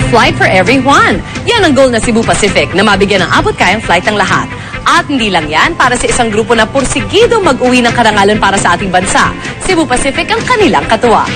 A flight for everyone. Yan ang goal ng Cebu Pacific na mabigyan ng abot kayang flight ang lahat. At hindi lang yan para sa isang grupo na pursigido mag-uwi ng karangalan para sa ating bansa. Cebu Pacific ang kanilang katuwa.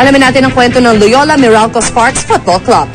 Alamin natin ang kwento ng Loyola Meralco Sparks Football Club.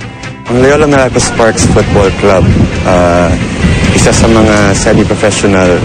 Ang Loyola Meralco Sparks Football Club, ah, isa sa mga semi-professional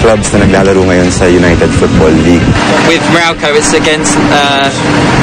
clubs na naglalaro ngayon sa United Football League. with Meralco, it's against uh,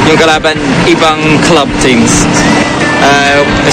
Yungalab and Ibang club teams.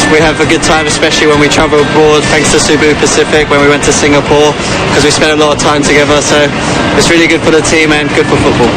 It's- we have a good time, especially when we travel abroad, thanks to Cebu Pacific, when we went to Singapore, because we spent a lot of time together, so it's really good for the team and good for football.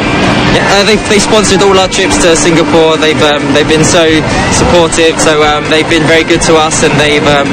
Yeah, uh, they, they sponsored all our trips to Singapore. They've um, they've been so supportive, so um, they've been very good to us, and they've um,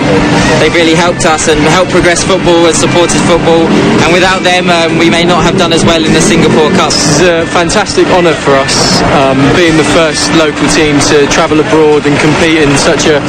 they've really helped us and helped progress football and supported football. And without them, um, we may not have done as well in the Singapore Cup. It's a fantastic honour for us, um, being the first local team to travel abroad and compete in such a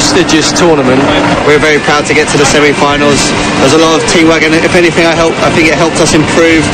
prestigious tournament. We're very proud to get to the semi-finals. There's a lot of teamwork, and if anything, I help. I think it helped us improve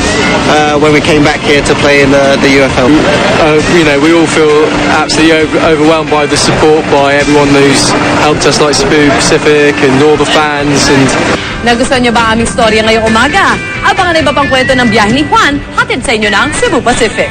uh, when we came back here to play in the, the UFL. Uh, you know, we all feel absolutely over, overwhelmed by the support by everyone who's helped us, like Cebu Pacific and all the fans and Nagustuhan niyo ba ang aming storya ngayong umaga? Abangan na iba pang kwento ng biyahe ni Juan, hatid sa inyo ng Cebu Pacific.